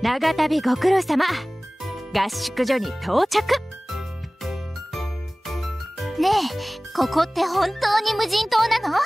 長旅ご苦労様。合宿所に到着。ねえここって本当に無人島なの？は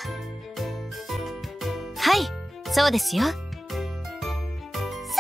いそうですよ。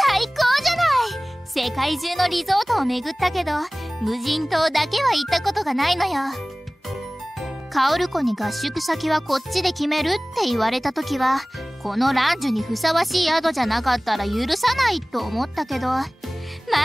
最高じゃない！世界中のリゾートを巡ったけど無人島だけは行ったことがないのよ。カオル湖に合宿先はこっちで決めるって言われた時はこのランジュにふさわしい宿じゃなかったら許さないと思ったけどま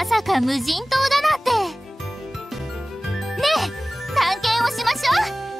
さか無人島だなんて。ねえ探検をしましょ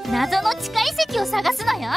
う。謎の地下遺跡を探すのよ。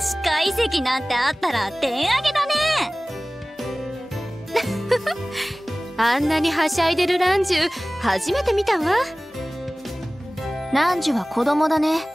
地下遺跡なんてあったら点上げだね。あんなにはしゃいでるランジュ初めて見たわ。ランジュは子供だね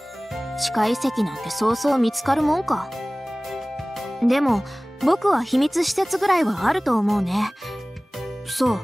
地下遺跡なんてそうそう見つかるもんか。でも僕は秘密施設ぐらいはあると思うね。そう。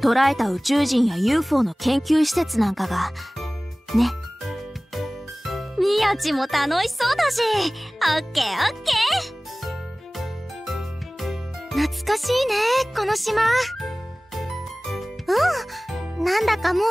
捕らえた宇宙人や UFO の研究施設なんかが。ね。みやちも楽しそうだし。オッケーオッケー。懐かしいねこの島。うん。なんだかもう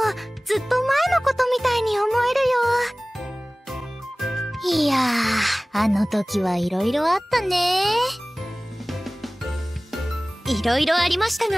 ずっと前のことみたいに思えるよ。いやーあの時はいろいろあったね。ーいろいろありましたが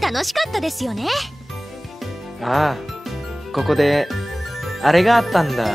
楽しかったですよね。ああここであれがあったんだ。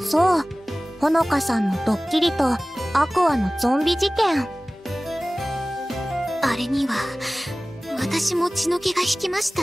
そうほのかさんのドッキリとアクアのゾンビ事件。あれには私も血の気が引きました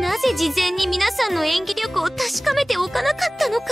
なぜ事前に皆さんの演技力を確かめておかなかったのか。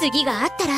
次があったら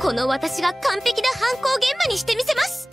この私が完璧な犯行現場にしてみせます。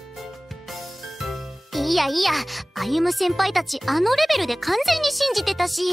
いやいや歩夢先輩たちあのレベルで完全に信じてたし。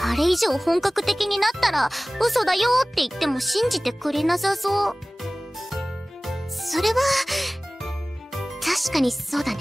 あれ以上本格的になったら嘘だよって言っても信じてくれなさそう。それは確かにそうだね。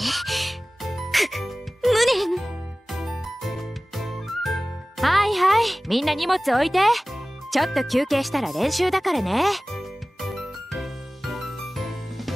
みんな荷物置いて。ちょっと休憩したら練習だからね。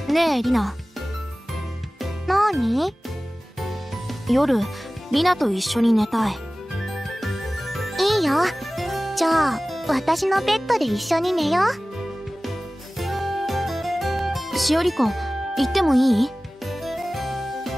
ねえリナ。なに夜リナと一緒に寝たい。いいよ。じゃあ私のベッドで一緒に寝よう。しおりくん行ってもいい？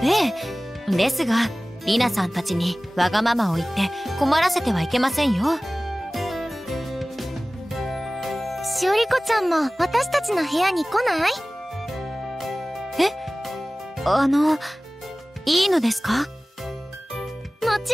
ええ。ですがリナさんたちにわがままを言って困らせてはいけませんよ。しおりこちゃんも私たちの部屋に来ない？え？あのいいのですか？もちろんだよ。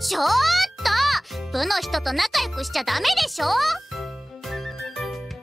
ちょっと！部の人と仲良くしちゃダメでしょ？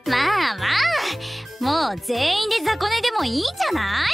まあまあもう全員で雑魚寝でもいいんじゃない？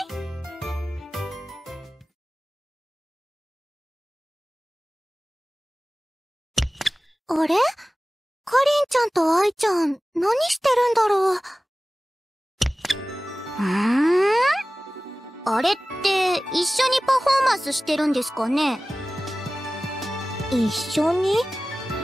あれ？かりんちゃんと愛ちゃん何してるんだろう？うん？あれって一緒にパフォーマンスしてるんですかね？一緒に？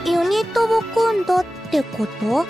ユニットを組んだってこと？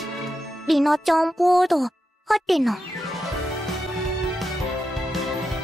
りなちゃんボード、はてな。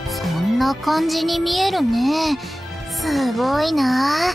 そんな感じに見えるね。すごいな。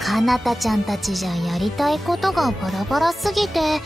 かなたちゃんたちじゃやりたいことがバラバラすぎて、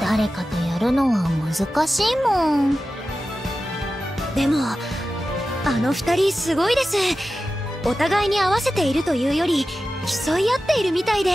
誰かとやるのは難しいもん。でもあの二人すごいですお互いに合わせているというより競い合っているみたいで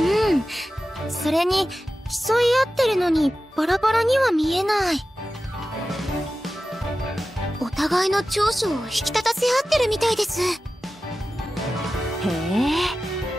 うん。それに、競い合ってるのにバラバラには見えない。お互いの長所を引き立たせ合ってるみたいです。へ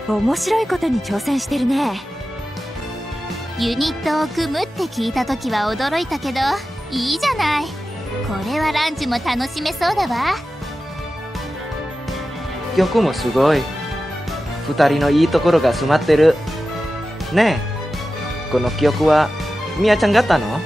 え面白いことに挑戦してるね。ユニットを組むって聞いた時は驚いたけど、いいじゃない。これはランチも楽しめそうだわ。曲もすごい。二人のいいところが詰まってる。ねえこの曲はみやちゃんがったの？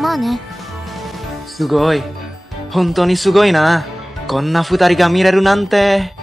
まあね。すごい。本当にすごいな。こんな二人が見れるなんて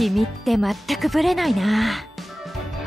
君って全くブレないな。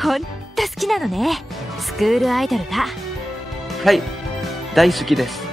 ほんと好きなのね。スクールアイドルが。はい。大好きです。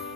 みんな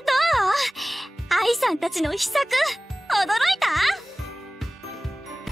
どう？愛さんたちの秘策。驚い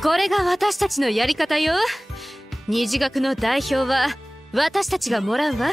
た？これが私たちのやり方よ。虹学の代表は私たちがもらうわ